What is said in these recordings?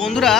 বন্ধুরা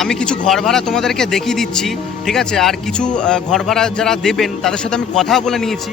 আমি কিছু ঘর ভাড়া তোমাদেরকে দেখিয়ে দিচ্ছি ঠিক আছে? আর কিছু ঘর ভাড়া যারা দেবেন তাদের সাথে আমি কথা বলে নিয়েছি।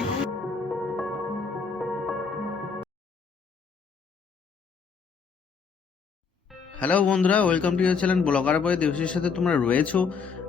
হ্যালো বন্ধুরা welcome to your channel vlogger boy দেশের সাথে তোমরা রয়েছো।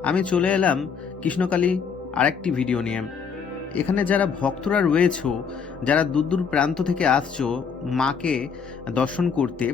আমি চলে এলাম কৃষ্ণকালী আরেকটি ভিডিও নিয়ে। এখানে যারা ভক্তরা রয়েছো যারা দূর দূর প্রান্ত থেকে আসছো মাকে দর্শন করতে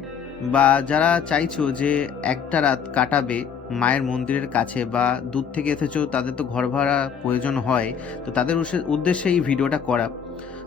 বা যারা চাইছো যে একটা রাত কাটাবে মায়ের মন্দিরের কাছে বা দূর থেকে এসেছ, তাদের তো ঘর ভাড়া প্রয়োজন হয়, তো তাদের উদ্দেশ্যে- এই ভিডিওটা করা।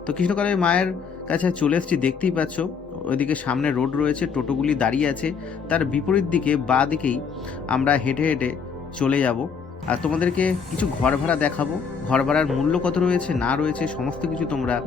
তো কৃষ্ণকালের মায়ের কাছে চলে এসেছি, দেখতেই পাচ্ছ, ওইদিকে সামনে রোড রয়েছে, টোটোগুলি দাঁড়িয়ে আছে, তার বিপরীত দিকে, বা দিকেই আমরা হেঁটে হেঁটে চলে যাব। আর তোমাদেরকে কিছু ঘর ভাড়া দেখাবো, ঘর ভাড়ার মূল্য কত রয়েছে, না রয়েছে, সমস্ত কিছু তোমরা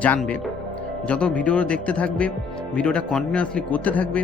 জানবে। যত ভিডিও দেখতে থাকবে, ভিডিওটা কন্টিনিউয়াসলি করতে থাকবে,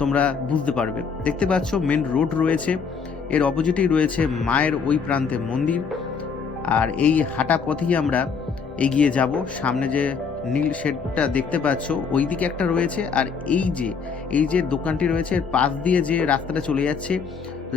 তোমরা বুঝতে পারবে। দেখতে পাচ্ছ মেন রোড রয়েছে। এর অপোজিটেই রয়েছে মায়ের ওই প্রান্তে মন্দির। আর এই হাঁটা পথেই আমরা এগিয়ে যাব। সামনে যে নীল শেডটা দেখতে পাচ্ছ ওই দিকে একটা রয়েছে। আর এই যে এই যে দোকানটি রয়েছে পাশ দিয়ে যে রাস্তাটা চলে যাচ্ছে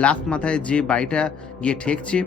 লাস্ট মাথায় যে বাড়িটা গিয়ে ঠেকছে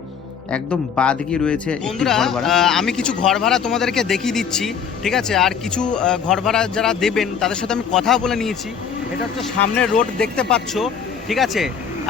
একদম বা দিকে রয়েছে বন্ধুরা আমি কিছু ঘর ভাড়া তোমাদেরকে দেখিয়ে দিচ্ছি ঠিক আছে? আর কিছু ঘর ভাড়া যারা দেবেন তাদের সাথে আমি কথা বলে নিয়েছি। এটা হচ্ছে সামনের রোড দেখতে পাচ্ছ ঠিক আছে?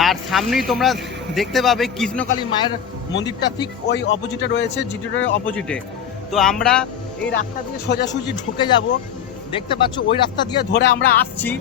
আর সামনেই তোমরা দেখতে পাবে কৃষ্ণকালী মায়ের মন্দিরটা ঠিক ওই অপোজিটে রয়েছে জিটি রোডের অপোজিটে তো আমরা এই রাস্তা দিয়ে সোজাসুজি ঢুকে যাব। দেখতে পাচ্ছ ওই রাস্তা দিয়ে ধরে আমরা আসছি।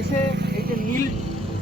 এসে এই যে নীল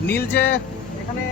নীল যে এখানে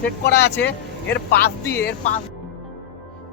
সেট করা আছে এর পাশ দিয়ে এর পাশ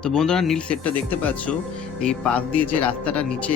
তো বন্ধুরা, নীল সেটটা দেখতে পাচ্ছ? এই পাশ দিয়ে যে রাস্তাটা নিচে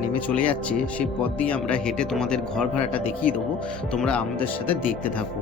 নেমে চলে যাচ্ছে, সেই পথ দিয়ে আমরা হেঁটে তোমাদের ঘর ভাড়াটা দেখিয়ে দেবো। তোমরা আমাদের সাথে দেখতে থাকো।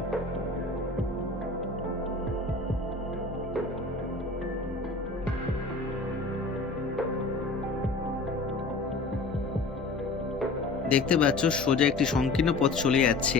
দেখতে পাচ্ছ, সোজা একটি সংকীর্ণ পথ চলে যাচ্ছে।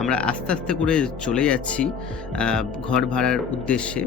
আমরা আস্তে আস্তে করে চলে যাচ্ছি ঘর ভাড়ার উদ্দেশ্যে।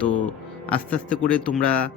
তো আস্তে আস্তে করে তোমরা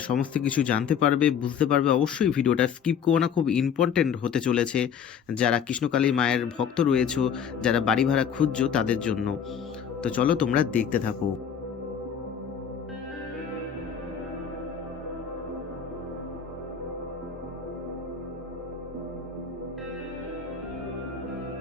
সমস্ত কিছু জানতে পারবে, বুঝতে পারবে। অবশ্যই ভিডিওটা স্কিপ করো না, খুব ইম্পর্টেন্ট হতে চলেছে। যারা কৃষ্ণকালী মায়ের ভক্ত রয়েছো, যারা বাড়ি ভাড়া খুঁজছো তাদের জন্য। তো চলো তোমরা দেখতে থাকো।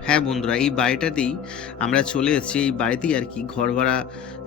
হ্যাঁ বন্ধুরা এই বাড়িটাতেই আমরা চলে এসেছি। এই বাড়িতেই আর কি ঘর ভাড়া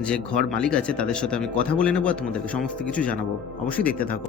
যে ঘর মালিক আছে তাদের সাথে আমি কথা বলে নেব আর তোমাদেরকে সমস্ত কিছু জানাব। অবশ্যই দেখতে থাকো।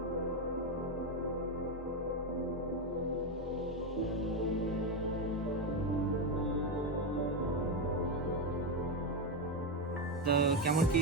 তো কেমন কি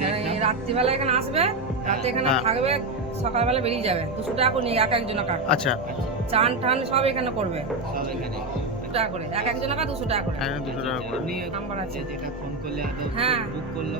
মানে রাত্রিবেলা এখানে আসবে রাতে এখানে হ্যাঁ। থাকবে সকালবেলা বেরিয়ে যাবে। দুশো টাকা নিয়ে এক একজন আচ্ছা। চান টান সব এখানে করবে। সব এখানে। টাকা করে এক একজন টাকা দুশো টাকা করে। হ্যাঁ দুশো টাকা করে। আপনি নাম্বার আছে? যেটা ফোন করলে হ্যাঁ। বুক করল?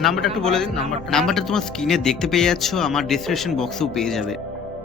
নাম্বারটা একটু বলে দিন নাম্বার- নাম্বার নাম্বারটা তোমার স্ক্রিনে দেখতে পেয়ে যাচ্ছ আমার ডিসক্রিপশন বক্সেও পেয়ে যাবে।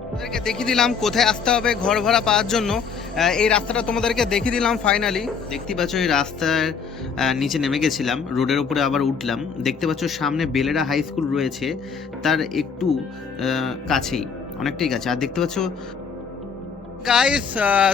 তোমাদেরকে দেখিয়ে দিলাম কোথায় আসতে হবে ঘর ভাড়া পাওয়ার জন্য। এই রাস্তাটা তোমাদেরকে দেখিয়ে দিলাম ফাইনালি দেখতেই পাচ্ছ এই রাস্তার নিচে নেমে গেছিলাম রোডের উপরে আবার উঠলাম। দেখতে পাচ্ছ সামনে বেলেরা হাই স্কুল রয়েছে তার একটু কাছেই অনেকটাই কাছে। আর দেখতে পাচ্ছ গাইস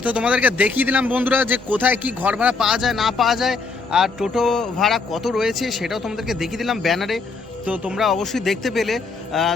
তো তোমাদেরকে দেখিয়ে দিলাম বন্ধুরা যে কোথায় কি ঘর ভাড়া পাওয়া যায়, না পাওয়া যায়, আর টোটো ভাড়া কত রয়েছে সেটাও তোমাদেরকে দেখিয়ে দিলাম ব্যানারে। তো তোমরা অবশ্যই দেখতে পেলে।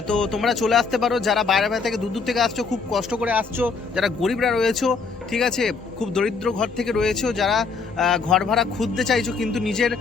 তো তোমরা চলে আসতে পারো। যারা বাইরে বাইরে থেকে দূর দূর থেকে আসছো, খুব কষ্ট করে আসছো, যারা গরিবরা রয়েছো ঠিক আছে, খুব দরিদ্র ঘর থেকে রয়েছো যারা ঘর ভাড়া খুঁজতে চাইছো কিন্তু নিজের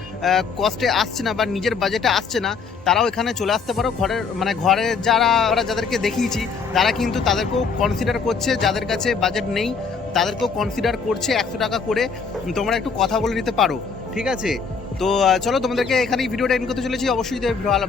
কষ্টে আসছে না বা নিজের বাজেটে আসছে না, তারাও এখানে চলে আসতে পারো। ঘরের মানে ঘরে যারা ওরা যাদেরকে দেখিয়েছি, তারা কিন্তু তাদেরকেও কনসিডার করছে, যাদের কাছে বাজেট নেই, তাদেরকেও কনসিডার করছে একশো টাকা করে। তোমরা একটু কথা বলে নিতে পারো, ঠিক আছে? তো চলো তোমাদেরকে এখানে এই ভিডিওটা এন্ড করতে চলেছি। অবশ্যই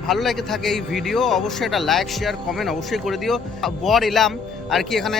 ভালো লাগে থাকে এই ভিডিও অবশ্যই একটা লাইক শেয়ার কমেন্ট অবশ্যই করে দিও। বর এলাম আর কি এখানে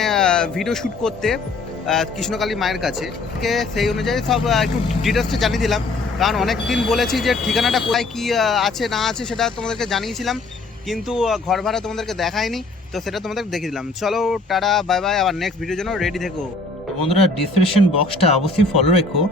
ভিডিও শ্যুট করতে। কৃষ্ণকালী মায়ের কাছে। কে সেই অনুযায়ী সব একটু ডিটেলসটা জানিয়ে দিলাম। কারণ অনেক দিন বলেছি যে ঠিকানাটা কোথায়, কি আছে, না আছে সেটা তোমাদেরকে জানিয়েছিলাম। কিন্তু ঘর ভাড়া তোমাদেরকে দেখায়নি। তো সেটা তোমাদের দেখিয়ে দিলাম। চলো, টাটা বাই বাই আবার নেক্সট ভিডিওর জন্য রেডি থেকো। বন্ধুরা ডিসক্রিপশন বক্সটা অবশ্যই ফলো রেখো।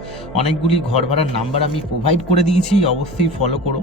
অনেকগুলি ঘর ভাড়ার নাম্বার আমি প্রোভাইড করে দিয়েছি, অবশ্যই ফলো করো।